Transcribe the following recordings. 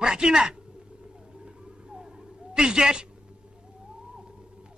Буратино! Ты здесь?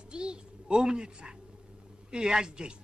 Здесь. Умница. И я здесь.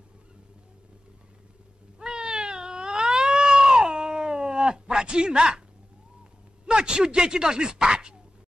Буратино! Ночью дети должны спать.